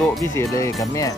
โต๊ะพิเศษเลยกับแม่ส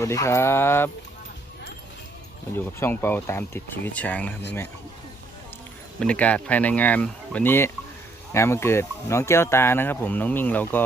วัสดีครับ มาอยู่กับช่องเปาตามติดชีวิตช้างนะครับแม่ บรรยากาศภายในงานวันนี้งานมันเกิดน้องแก้วตานะครับ ผมน้องมิ่งเราก็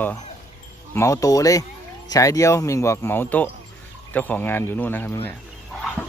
เมาโตเลยฉายเดียวมิ่งบอกเมาโตเจ้าของงานอยู่นู่นนะครับแม่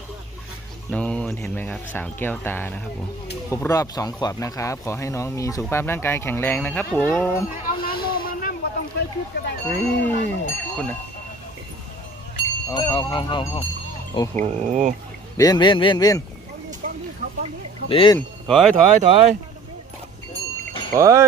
ๆนู่นเห็นไหมครับ สาวแก้วตานะครับผมครบรอบสองขวบนะครับ ขอให้น้องมีสุขภาพร่างกายแข็งแรงนะครับผมเอานาโนมานั่งบ่ต้องใส่ชุดก็ได้เฮ้คุณนะเอาเอาเอาเอาเอาโอ้โหเบนเบนเบนเบนตอนเขาตอน นี้เขาเบนถอยถอยถอยถอย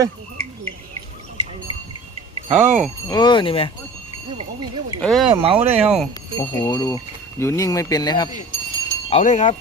เฮาเออนี่แม่เออเมาได้เฮาโอ้โหดูอยู่นิ่งไม่เป็นเลยครับ เอาเลยครับ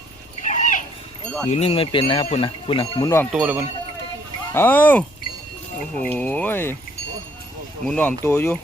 อยู่นิ่งไม่เป็นนะครับคุณนนะคุณนนะหมุนรอมตัวเลยมันเอาโอ้โหหมุนรอมตัวอยู่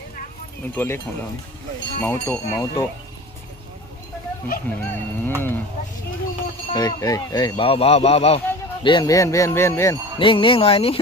มันตัวเล็กของเราเมาโตเมาโต เฮ้ยเฮ้ยเฮ้ยเบาเบาเบาเบาเบียนเบียนเบียนเบียนเบียนนิ่งนิ่งหน่อยนิ่ง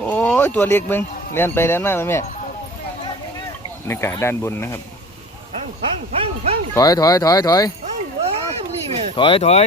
โอ้ยตัวเล็กมึงเลียนไปเลียนมาไหมแม่บรรยากาศด้านบนนะครับ ถอยถอยถอยถอยถอยถอย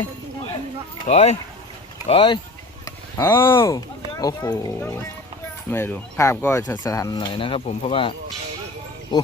ถอยถอยเอาโอ้โหไม่ดูภาพก็จะสถันหน่อยนะครับผมเพราะว่าโอ้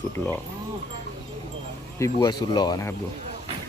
สุดหล่อ พี่บัวสุดหล่อนะครับดู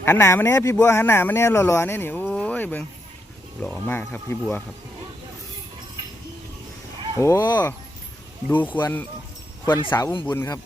หันหนามาเนี่ยพี่บัวหันหนามาเนี่ยหล่อๆเนี่ยนี่โอ้ยเบิ้งหล่อมากครับพี่บัวครับ โอ้ดูควรควรสาวอุ้มบุญครับ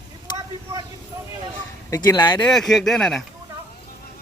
ไปกินหลายเด้อเครือกเด้อน่ะนะ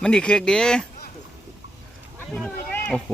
มันดีเครือกเด้โอ้โห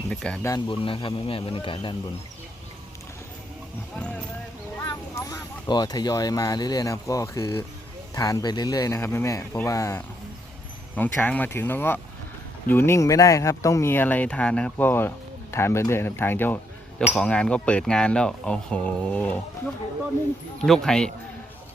บรรยากาศด้านบนนะครับแม่แม่บรรยากาศด้านบน ก็ทยอยมาเรื่อยๆนะครับ ก็คือทานไปเรื่อยๆนะครับแม่แม่ๆเพราะว่าน้องช้างมาถึงแล้วก็อยู่นิ่งไม่ได้ครับ ต้องมีอะไรทานนะครับ ก็ทานไปเรื่อยนะทางเจ้าเจ้าของงานก็เปิดงานแล้ว โอ้โหยกตัวนึงยกให้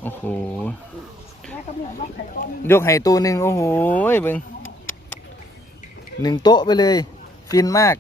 โอ้โหล้วก็มียกไห่ตัวหนึ่งโอ้โหเบิงหนึ่งโต๊ะไปเลย ฟินมาก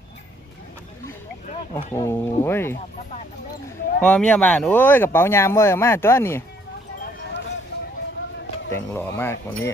โอ้โห พอเมียบ้านโอ้ยกระเป๋ายามเว้ยมาตัวนี่แต่งหล่อมากวันนี้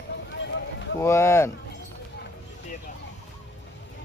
ทวน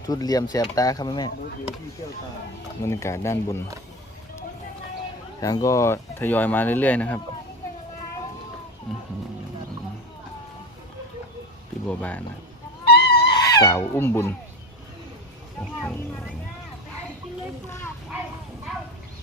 ชุดเหลี่ยมแสบตาครับแม่บรรยากาศด้านบนทางก็ทยอยมาเรื่อยๆนะครับพี่บัวบานนะสาวอุ้มบุญ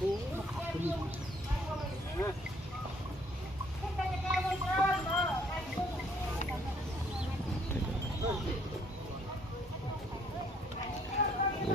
ดู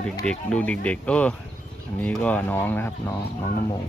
เด็กๆ ดูเด็กๆ เออ อันนี้ก็น้องนะครับ น้องน้องน้ำมง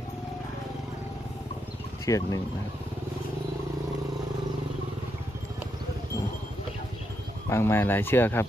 เชือกหนึ่งนะครับมากมายหลายเชือกครับ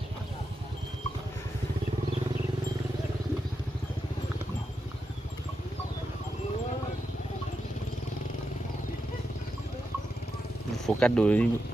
กัสดู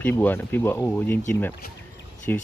พี่บัวนะพี่บัวโอ้โหยืนกินแบบ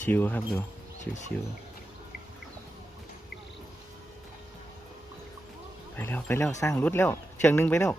ชิวๆครับดูชิวๆไปแล้วไปแล้วสร้างรุดแล้ว เชือกหนึงไปแล้ว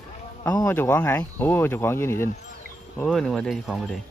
อ้าเจ้าของหายโอ้เจ้าของอยู่นี่จนโอ้นึกว่าได้เจ้าของไปเลย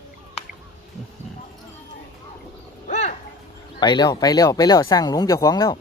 ไปแล้วไปแล้วไปแล้วสร้างหลงเจ้าของแล้ว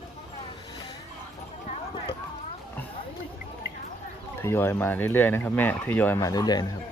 ทยอยมาเรื่อยๆนะครับ แม่ทยอยมาเรื่อยๆนะครับ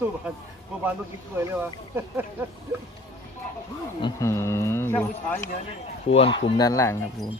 ตัวบ้านตัวบ้านต้องกินกล้วยเลยวะอื้อหือช่างดูผู้ชายเนี่ยนี่พวนกลุ่มด้านล่างครับพวน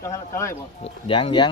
จะให้จะให้บ่ยังยัง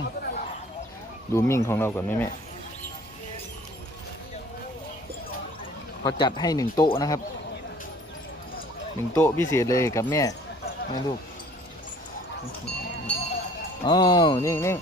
ดูมิ่งของเราก่อนไหมแม่พอจัดให้หนึ่งโต๊ะนะครับหนึ่งโต๊ะพิเศษเลยกับแม่แม่ลูกอ๋อนิ่งนิ่ง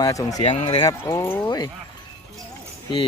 มาส่งเสียงเลยครับ โอ้ยที่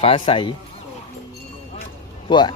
ฟ้าใสพวก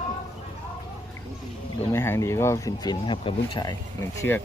ดูไม่หางดีก็ฟินๆครับกับลูกชายหนึ่งเชือก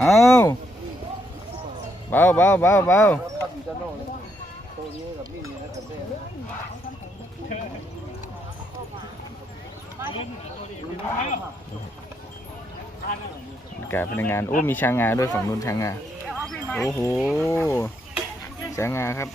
เอาเบาเบาเบาเบาขับอยู่ด้านนอกเลยตัวนี้กับนี่นะกับแกพนักงาน โอ้ มีช้างงาด้วยฝั่งนู้นช้างงา โอ้โหช้างงาครับ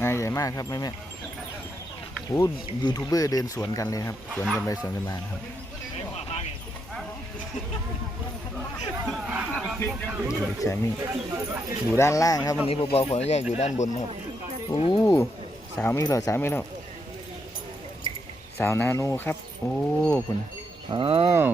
งาใหญ่มากครับแม่แม่โอ้ยูทูบเบอร์เดินสวนกันเลยครับ สวนกันไปสวนกันมาครับแชมมี่อยู่ด้านล่างครับวันนี้พวกเราขออนุญาตอยู่ด้านบนครับอู้สาวไม่หรอสาวไม่หรอสาวนาโนครับ โอ้คุณอ้าว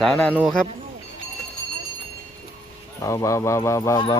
สาวนาโนครับาเบาเบาเบาเบาเบา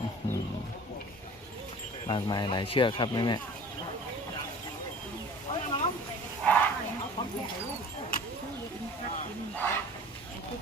อื้อหือมากมายหลายเชือกครับแม่แม่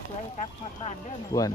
สวยครับฮอดบ้านเด้ออ้วน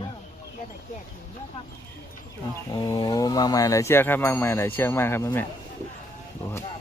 โอ้โหมากมายหลายเชือกครับมากมายหลายเชือกมากครับแม่แม่ดูครับ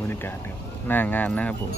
บรรยากาศครับหน้างานนะครับผม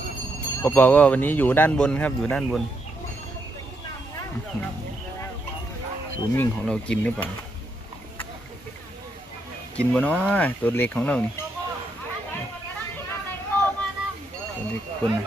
ปอปอก็วันนี้อยู่ด้านบนครับอยู่ด้านบนอื้อหือศูนย์วิ่งของเรากินหรือเปล่ากินบ่เนาะตัวเล็กของเรานี่ตัวเล็กคนนะ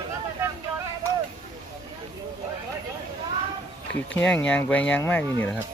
คือแค่ย่างยางไปยางมากอยู่นี่แหละครับ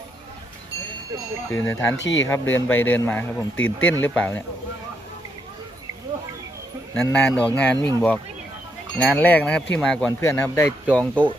ตื่นสถานที่ครับเดินไปเดินมาครับผมตื่นเต้นหรือเปล่าเนี่ย นานๆออกงานวิ่งบอก งานแรกนะครับที่มาก่อนเพื่อนนะครับ ได้จองโต๊ะ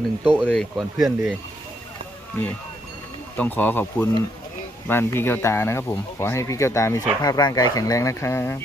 หนึ่งโต๊ะเลยก่อนเพื่อนเลย นี่ ต้องขอขอบคุณบ้านพี่แก้วตานะครับผม ขอให้พี่แก้วตามีสุขภาพร่างกายแข็งแรงนะครับ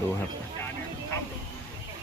ดูครับ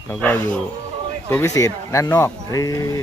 แล้วก็อยู่ตัวพิเศษด้านนอกเอ้ย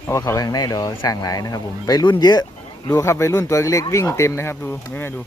เพราะว่าเขาไปข้างในดอสร้างหลายนะครับผมไปรุ่นเยอะ ดูครับไปรุ่นตัวเล็กวิ่งเต็มนะครับ ดูไม่แม่ดู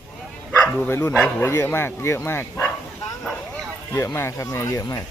ดูไปรุ่นโอ้โหเยอะมาก เยอะมาก เยอะมากครับแม่เยอะมาก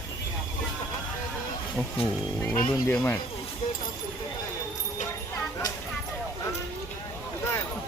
โอ้โหวัยรุ่นเยอะมาก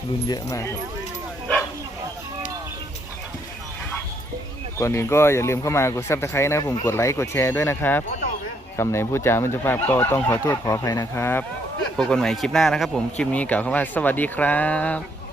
รุ่นเยอะมากครับก่อนอื่นก็อย่าลืมเข้ามากดซับสไครต์นะผมกดไลค์กดแชร์ด้วยนะครับคำไหนพูดจาไม่สุภาพก็ต้องขอโทษขออภัยนะครับ พบกันใหม่คลิปหน้านะครับผม คลิปนี้กล่าวคำว่าสวัสดีครับ